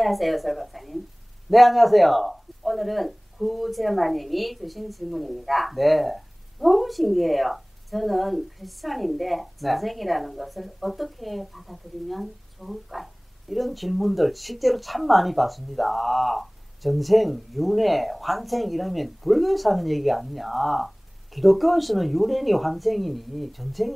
안녕하세요, 설 박사님. 네, 안녕하세요. 오늘은 구재마님이 주신 질문입니다. 네. 너무 신기해요. 저는 크리스천인데 네. 전생이라는 것을 어떻게 받아들이면 좋을까요? 이런 질문들 실제로 참 많이 받습니다. 전생, 윤회, 환생 이러면 불교에서 하는 얘기가 아니냐. 기독교에서는 윤회니 환생이니 전생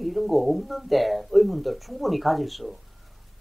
이런 거 없는데 의문들 충분히 가질 수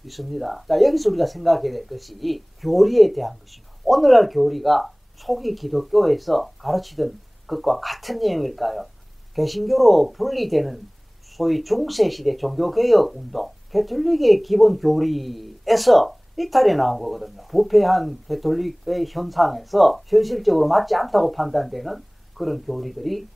있습니다. 자, 여기서 우리가 생각해야 될 것이 교리에 대한 것입니다. 오늘날 교리가 초기 기독교에서 가르치던 것과 같은 내용일까요? 개신교로 분리되는 소위 중세시대 종교개혁 운동, 개톨릭의 기본 교리에서 이탈해 나온 거거든요. 부패한 개톨릭의 현상에서 현실적으로 맞지 않다고 판단되는 그런 교리들이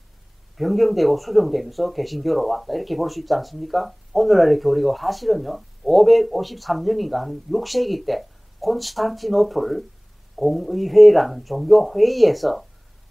변경되고 수정되면서 개신교로 왔다. 이렇게 볼 수 있지 않습니까? 오늘날의 교리가 사실은요, 553년인가 하는 6세기 때 콘스탄티노플 공의회라는 종교회의에서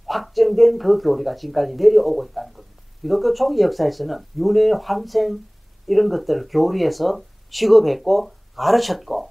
확정된 그 교리가 지금까지 내려오고 있다는 겁니다. 기독교 초기 역사에서는 윤회, 환생 이런 것들을 교리에서 취급했고 가르쳤고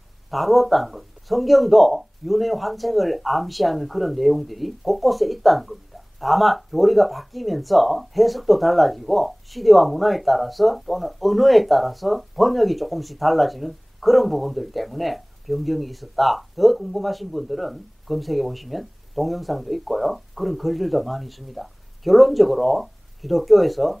다루었다는 겁니다. 성경도 윤회, 환생을 암시하는 그런 내용들이 곳곳에 있다는 겁니다. 다만 교리가 바뀌면서 해석도 달라지고 시대와 문화에 따라서 또는 언어에 따라서 번역이 조금씩 달라지는 그런 부분들 때문에 변경이 있었다. 더 궁금하신 분들은 검색해 보시면 동영상도 있고요. 그런 글들도 많이 있습니다. 결론적으로 기독교에서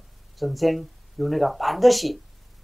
전생 윤회가 반드시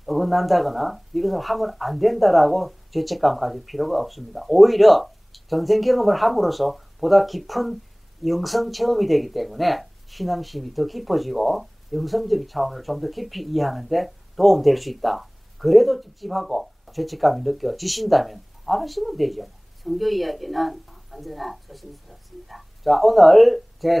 어긋난다거나 이것을 하면 안 된다라고 죄책감 가질 필요가 없습니다. 오히려 전생 경험을 함으로써 보다 깊은 영성 체험이 되기 때문에 신앙심이 더 깊어지고 영성적인 차원을 좀 더 깊이 이해하는데 도움될 수 있다. 그래도 찝찝하고 죄책감이 느껴지신다면 안 하시면 되죠. 종교 이야기는 언제나 조심스럽습니다. 자, 오늘 제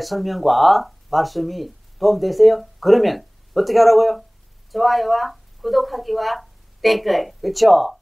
설명과 말씀이 도움되세요? 그러면 어떻게 하라고요? 좋아요와 구독하기와 댓글 그쵸?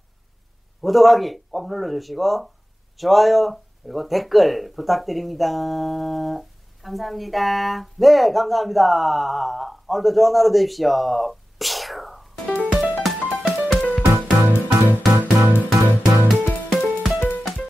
구독하기 꼭 눌러주시고 좋아요 그리고 댓글 부탁드립니다. 감사합니다. 네, 감사합니다. 오늘도 좋은 하루 되십시오.